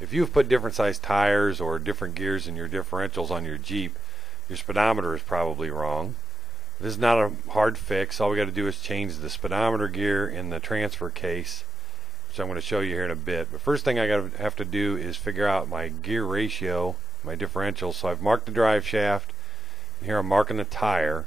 if you've put different size tires or different gears in your differentials on your Jeep, your speedometer is probably wrong. This is not a hard fix. All we got to do is change the speedometer gear in the transfer case, which I'm going to show you here in a bit. But first thing I got to have to do is figure out my gear ratio, my differential. So I've marked the drive shaft. Here I'm marking the tire.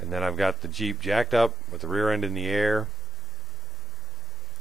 And then I've got the Jeep jacked up with the rear end in the air.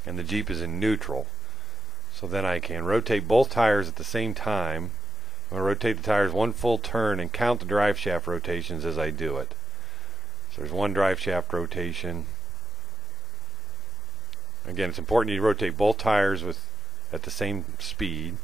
And the Jeep is in neutral. So then I can rotate both tires at the same time. I'm going to rotate the tires one full turn and count the drive shaft rotations as I do it. So there's one drive shaft rotation. Again, it's important you rotate both tires with at the same speed.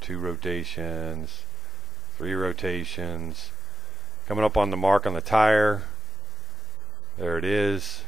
Two rotations, three rotations. Coming up on the mark on the tire. There it is.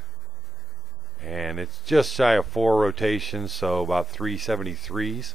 And it's just shy of four rotations, so about 373s.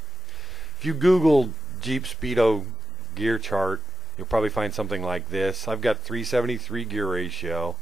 If you Google Jeep Speedo gear chart, you'll probably find something like this. I've got 373 gear ratio.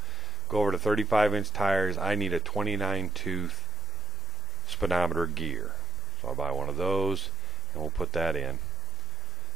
Go over to 35 inch tires. I need a 29 tooth speedometer gear. So I'll buy one of those and we'll put that in.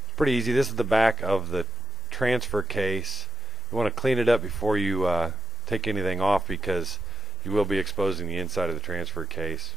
It's pretty easy. This is the back of the transfer case. You want to clean it up before you uh, take anything off because you will be exposing the inside of the transfer case.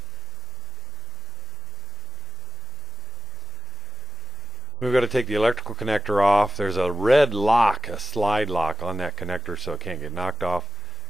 We've got to take the electrical connector off. There's a red lock, a slide lock on that connector so it can't get knocked off.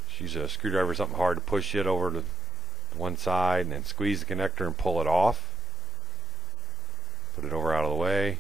Just use a screwdriver or something hard to push it over to one side and then squeeze the connector and pull it off. Put it over out of the way.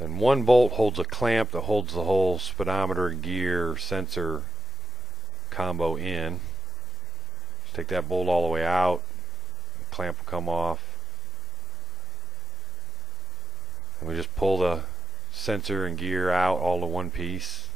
Then one bolt holds a clamp that holds the whole speedometer, gear, sensor combo in. Take that bolt all the way out. The clamp will come off. And we just pull the sensor and gear out all to one piece.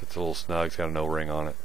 It's a little snug, it's got an O-ring on it.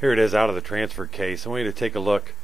Here it is out of the transfer case. I want you to take a look.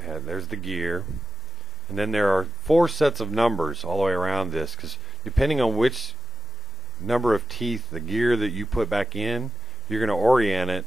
And there's the gear. And then there are four sets of numbers all the way around this because depending on which number of teeth the gear that you put back in, you're going to orient it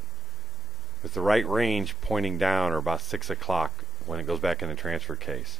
with the right range pointing down or about 6 o'clock when it goes back in the transfer case.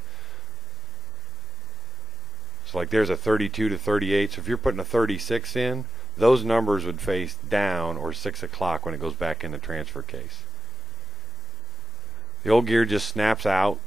So like there's a 32 to 38. So if you're putting a 36 in, those numbers would face down or 6 o'clock when it goes back in the transfer case. The old gear just snaps out.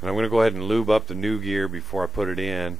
And I'm going to go ahead and lube up the new gear before I put it in.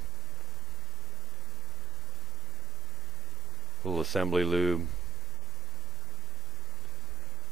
little assembly lube.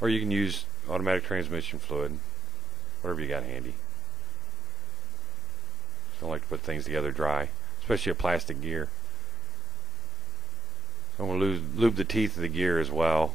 Or you can use automatic transmission fluid, whatever you got handy. Don't like to put things together dry, especially a plastic gear. So I'm going to lube the teeth of the gear as well.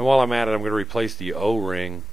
And while I'm at it, I'm going to replace the O-ring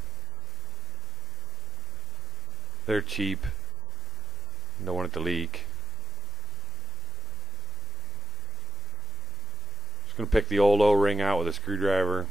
they're cheap. Don't want it to leak. Just going to pick the old O-ring out with a screwdriver.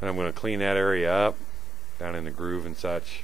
And I'm going to clean that area up down in the groove and such.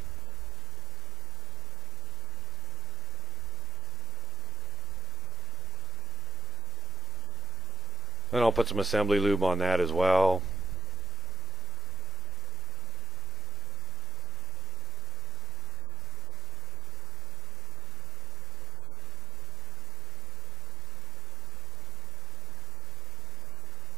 Then I'll put some assembly lube on that as well.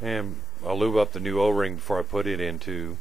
And I'll lube up the new O-ring before I put it into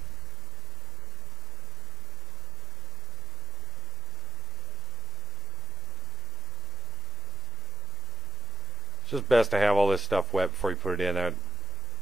It's just best to have all this stuff wet before you put it in. That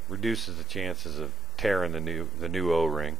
reduces the chances of tearing the new the new O-ring.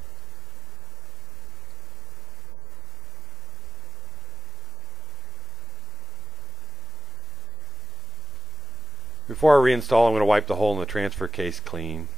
Before I reinstall, I'm going to wipe the hole in the transfer case clean.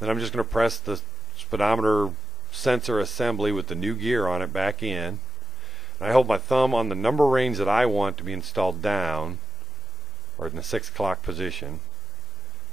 Then I'm just going to press the speedometer sensor assembly with the new gear on it back in. I hold my thumb on the number range that I want to be installed down, or in the 6 o'clock position.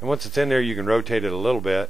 And once it's in there, you can rotate it a little bit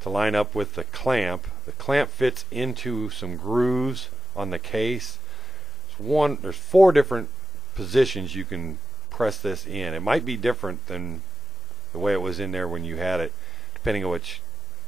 to line up with the clamp. The clamp fits into some grooves on the case. It's one, there's four different positions you can press this in. It might be different than the way it was in there when you had it, depending on which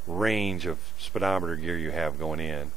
range of speedometer gear you have going in.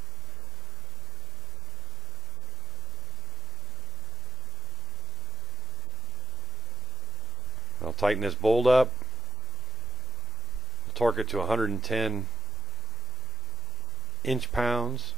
Tighten this bolt up torque it to 110 inch pounds.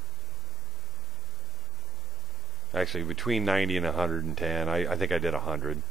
Actually, between 90 and 110. I, I think I did 100.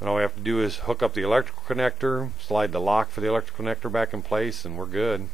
And all we have to do is hook up the electrical connector, slide the lock for the electrical connector back in place, and we're good.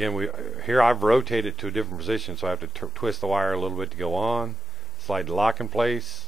Again, we here I've rotated to a different position, so I have to twist the wire a little bit to go on. Slide the lock in place.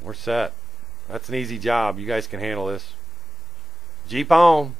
We're set. That's an easy job. You guys can handle this. Jeep on.